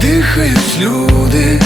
дихають люди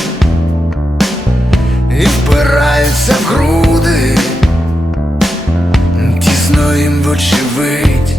і впираються в груди, тісно їм вочевидь,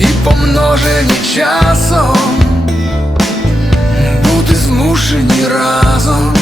і помножені часом. Бути змушені разом.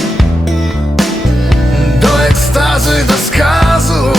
До екстазу і до сказу,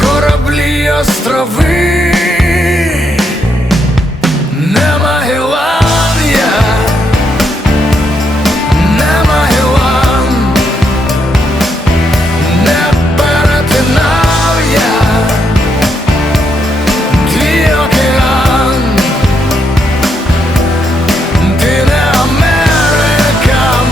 кораблі острови.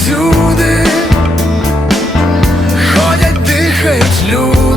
Звідусюди, ходять, дихають люди.